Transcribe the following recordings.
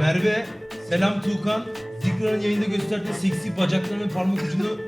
Merve, selam Tuğkan. Zikra'nın yayında gösterdiği seksi bacaklarının parmak ucunu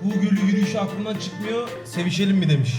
Kuğu Gölü yürüyüşü aklımdan çıkmıyor. Sevişelim mi demiş.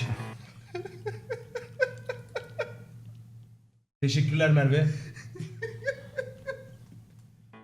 Teşekkürler Merve.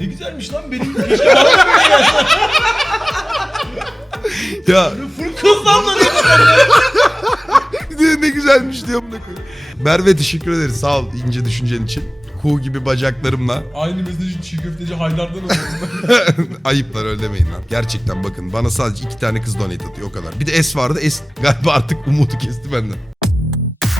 Ne güzelmiş lan benim keşke. Ya lan. ne, ne güzelmiş diyor koyayım. Merve teşekkür ederiz sağ ol ince düşüncen için. Kuğu gibi bacaklarımla. Aynı mesajı çiğ köfteci Haydar'dan alıyorum. Ayıplar öyle demeyin lan. Gerçekten bakın bana sadece iki tane kız donate atıyor o kadar. Bir de S vardı. S galiba artık umudu kesti benden.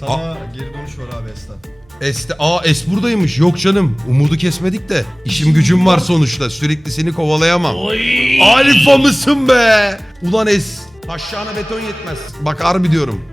Sana geri dönüş var abi Estan. S'te, aa S buradaymış. Yok canım. Umudu kesmedik de. İşim gücüm var sonuçta. Sürekli seni kovalayamam. Alfa mısın be? Ulan S. Taşağına beton yetmez. Bak harbi diyorum.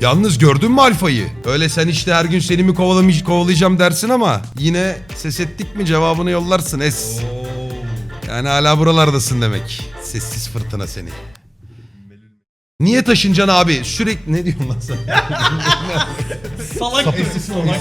Yalnız gördün mü alfayı? Öyle sen işte her gün seni mi kovalamış, kovalayacağım dersin ama yine ses ettik mi cevabını yollarsın S. Yani hala buralardasın demek. Sessiz fırtına seni. Niye taşıncaksın abi? Sürekli ne diyorsun lan sen? Salak.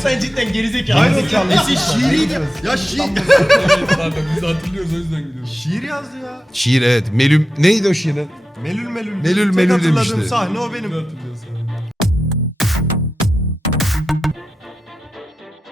Sen cidden gerizekalı. Aynı zekalı. Esin şiiriydi. Ya şiir. zaten biz hatırlıyoruz o yüzden gidiyoruz. şiir yazdı ya. Şiir evet. Melüm neydi o şiirin? Melül melül. Melül Tek melül hatırladığım demişti. sahne o benim.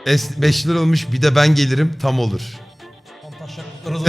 Es 5 lira olmuş bir de ben gelirim tam olur.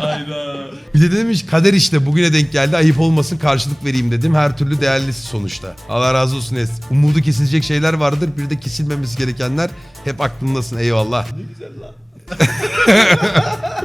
Hayda. Bir de demiş kader işte bugüne denk geldi ayıp olmasın karşılık vereyim dedim. Her türlü değerlisi sonuçta. Allah razı olsun Es. Umudu kesilecek şeyler vardır bir de kesilmemesi gerekenler hep aklımdasın eyvallah. Ne güzel lan.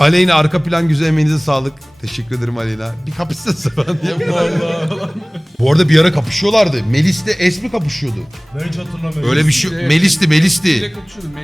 Aleyna arka plan güzel emeğinize sağlık. Teşekkür ederim Aleyna. Bir kapışsın falan diye. Bu arada bir ara kapışıyorlardı. Melis'le Es mi kapışıyordu? Ben hiç hatırlamıyorum. Öyle bir şey. Melis'ti Melis'ti.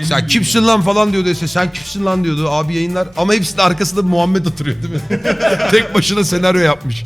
Sen kimsin lan falan diyordu Ese. Sen kimsin lan diyordu abi yayınlar. Ama hepsinin arkasında Muhammed oturuyor değil mi? Tek başına senaryo yapmış.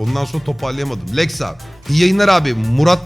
Ondan sonra toparlayamadım. Lex abi. İyi yayınlar abi. Murat.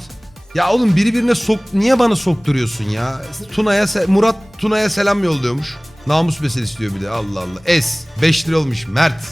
Ya oğlum biri birine sok... Niye bana sokturuyorsun ya? Tuna'ya... se- Murat Tuna'ya selam yolluyormuş. Namus meselesi diyor bir de. Allah Allah. Es. 5 lira olmuş. Mert.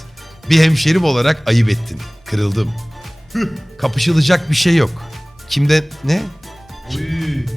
Bir hemşerim olarak ayıp ettin. Kırıldım. Kapışılacak bir şey yok. Kimde... Ne?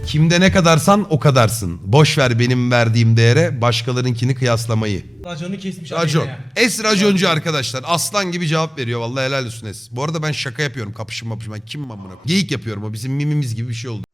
Kimde ne kadarsan o kadarsın. Boş ver benim verdiğim değere başkalarınkini kıyaslamayı. Raconu kesmiş. Racon. Aleyna. Es raconcu arkadaşlar. Aslan gibi cevap veriyor. Vallahi helal olsun Es. Bu arada ben şaka yapıyorum. Kapışım mapışım. Ben kim amına koyayım? Geyik yapıyorum. O bizim mimimiz gibi bir şey oldu.